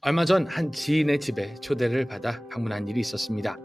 얼마 전 한 지인의 집에 초대를 받아 방문한 일이 있었습니다.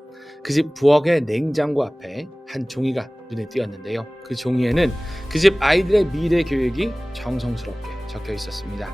그 집 부엌의 냉장고 앞에 한 종이가 눈에 띄었는데요. 그 종이에는 그 집 아이들의 미래 교육이 정성스럽게 적혀 있었습니다.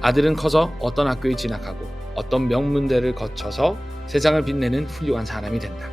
아들은 커서 어떤 학교에 진학하고 어떤 명문대를 거쳐서 세상을 빛내는 훌륭한 사람이 된다.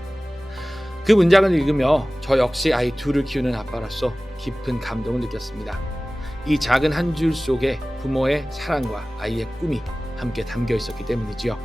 그 문장을 읽으며 저 역시 아이 둘을 키우는 아빠로서 깊은 감동을 느꼈습니다. 이 작은 한 줄 속에 부모의 사랑과 아이의 꿈이 함께 담겨 있었기 때문이지요.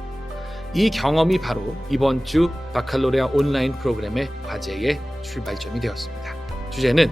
이 경험이 바로 이번 주 바칼로레아 온라인 프로그램의 과제의 출발점이 되었습니다. 주제는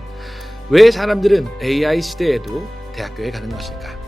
왜 사람들은 AI 시대에도 대학교에 가는 것일까?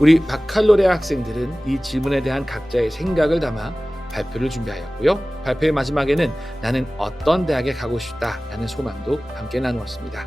우리 바칼로레아 학생들은 이 질문에 대한 각자의 생각을 담아 발표를 준비하였고요. 발표의 마지막에는 나는 어떤 대학에 가고 싶다라는 소망도 함께 나누었습니다.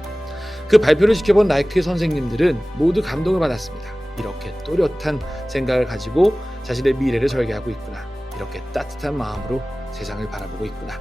그 발표를 지켜본 나이크 선생님들은 모두 감동을 받았습니다. 이렇게 또렷한 생각을 가지고 자신의 미래를 설계하고 있구나. 이렇게 따뜻한 마음으로 세상을 바라보고 있구나.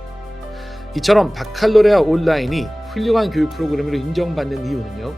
이처럼 바칼로레아 온라인이 훌륭한 교육 프로그램으로 인정받는 이유는요.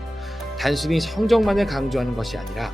단순히 성적만을 강조하는 것이 아니라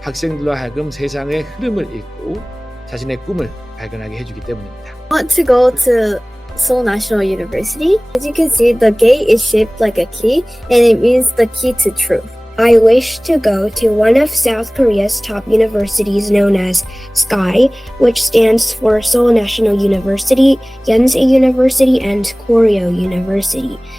학생들로 하여금 세상의 흐름을 읽고 자신의 꿈을 발견하게 해주기 때문입니다. want to go to Seoul National University. As you can see, the gate is shaped like a key and it means the key to truth. I wish to go to one of South Korea's top universities known as SKY, which stands for Seoul National University, Yonsei University, and Koryo University.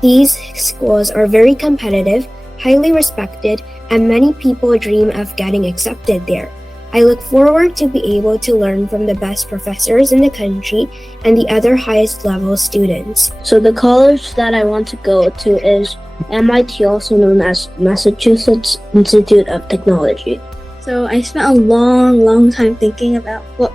These schools are very competitive, highly respected, and many people dream of getting accepted there. I look forward to be able to learn from the best professors in the country and the other highest level students. So the college that I want to go to is MIT, also known as Massachusetts Institute of Technology. So I spent a long, long time thinking about what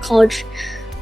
college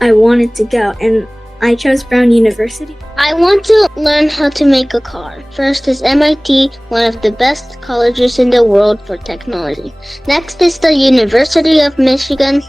I wanted to go, and I chose Brown University. I want to learn how to make a car. First is MIT, one of the best colleges in the world for technology. Next is the University of Michigan,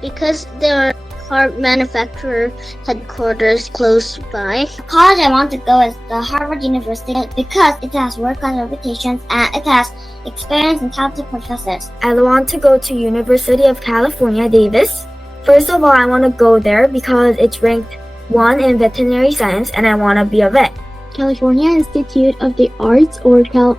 because there are car manufacturer headquarters close by. The college I want to go is the Harvard University because it has world-class reputations and it has experienced and talented professors. I want to go to University of California, Davis. First of all, I want to go there because it's ranked one in veterinary science and I want to be a vet. California Institute of the Arts or Cal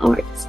Arts.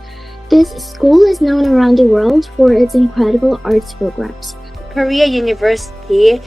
This school is known around the world for its incredible arts programs. Korea University,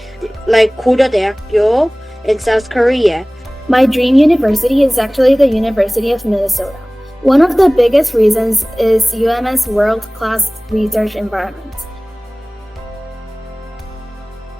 like Korea in South Korea. My dream university is actually the University of Minnesota. One of the biggest reasons is UMS world class research environment.